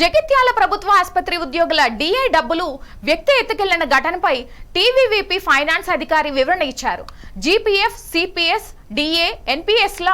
జగిత్యాల ప్రభుత్వ ఆసుపత్రి ఉద్యోగుల డిఏ డబ్బులు వ్యక్తి ఎత్తుకెళ్ళిన ఘటనపై టీవీవీపీ ఫైనాన్స్ అధికారి వివరణ ఇచ్చారు. జీపీఎఫ్ సిపిఎస్ డిఏ ఎన్పిఎస్ల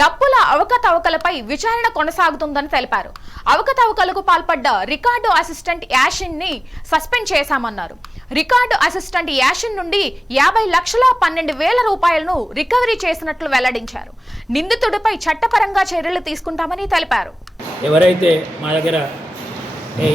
డబ్బుల అవకతవకలపై విచారణ కొనసాగుతుందని తెలిపారు. అవకతవకలకు పాల్పడ్డ రికార్డు అసిస్టెంట్ యాషిన్ని సస్పెండ్ చేశామన్నారు. రికార్డు అసిస్టెంట్ యాషిన్ నుండి యాభై లక్షల పన్నెండు వేల రూపాయలను రికవరీ చేసినట్లు వెల్లడించారు. నిందితుడిపై చట్టపరంగా చర్యలు తీసుకుంటామని తెలిపారు. ఎవరైతే మా దగ్గర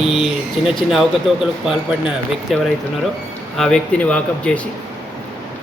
ఈ చిన్న చిన్న అవకతవకలకు పాల్పడిన వ్యక్తి ఎవరైతే ఉన్నారో ఆ వ్యక్తిని వాకప్ చేసి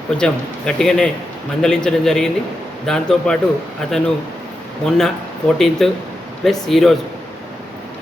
కొంచెం గట్టిగానే మందలించడం జరిగింది. దాంతోపాటు అతను మొన్న ఫోర్టీన్త్ ప్లస్ ఈరోజు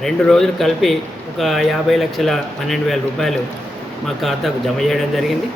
రెండు రోజులు కలిపి ఒక యాభై లక్షల పన్నెండు వేల రూపాయలు మా ఖాతాకు జమ చేయడం జరిగింది.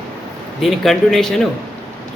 దీని కంటిన్యూషను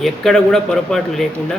ఎక్కడ కూడా పొరపాట్లు లేకుండా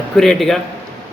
అక్యురేట్గా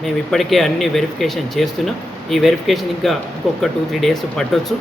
మేము ఇప్పటికే అన్ని వెరిఫికేషన్ చేస్తున్నాం. ఈ వెరిఫికేషన్ ఇంకా ఇంకొక టూ త్రీ డేస్ పట్టొచ్చు.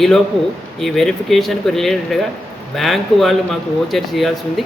ఈలోపు ఈ వెరిఫికేషన్కు రిలేటెడ్గా బ్యాంకు వాళ్ళు మాకు ఓచర్ చేయాల్సి ఉంది.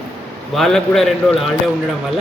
వాళ్ళకు కూడా రెండు రోజులు హాలిడే ఉండడం వల్ల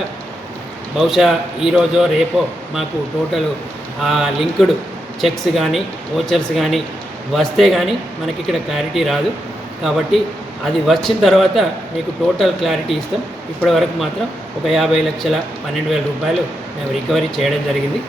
బహుశా ఈరోజో రేపో మాకు టోటల్ ఆ లింక్డ్ చెక్స్ కానీ ఓచర్స్ కానీ వస్తే కానీ మనకి ఇక్కడ క్లారిటీ రాదు. కాబట్టి అది వచ్చిన తర్వాత మీకు టోటల్ క్లారిటీ ఇస్తాం. ఇప్పటి వరకు మాత్రం ఒక యాభై లక్షల పన్నెండు వేల రూపాయలు మేము రికవరీ చేయడం జరిగింది.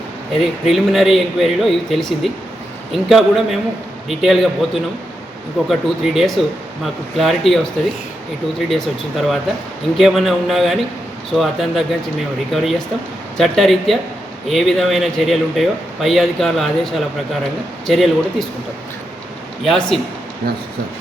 ప్రిలిమినరీ ఎంక్వైరీలో ఇది తెలిసింది. ఇంకా కూడా మేము డీటెయిల్గా పోతున్నాం. ఇంకొక టూ త్రీ డేస్ మాకు క్లారిటీ వస్తుంది. ఈ టూ త్రీ డేస్ వచ్చిన తర్వాత ఇంకేమైనా ఉన్నా కానీ సో అతని దగ్గర నుంచి మేము రికవరీ చేస్తాం. చట్టరీత్యా ఏ విధమైన చర్యలు ఉంటాయో పై అధికారుల ఆదేశాల ప్రకారంగా చర్యలు కూడా తీసుకుంటాం. యాసిన్.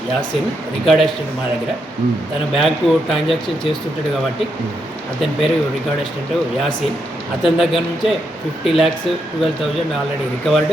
యాసిన్ రికార్డ్ అసిస్టెంట్ మా దగ్గర. Mm. తన బ్యాంకు ట్రాన్సాక్షన్ చేస్తుంటాడు కాబట్టి Mm. అతని పేరు రికార్డ్ అసిస్టెంట్ యాసిన్. అతని దగ్గర నుంచే fifty lakhs twelve thousand already recovered.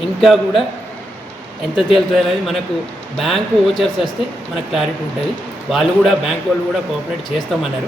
ఇంకా కూడా ఎంత తేలుతుంది అనేది మనకు బ్యాంకు ఓచర్స్ వస్తే మనకు క్లారిటీ ఉంటుంది. వాళ్ళు కూడా బ్యాంక్ వాళ్ళు కూడా కోఆపరేట్ చేస్తామన్నారు.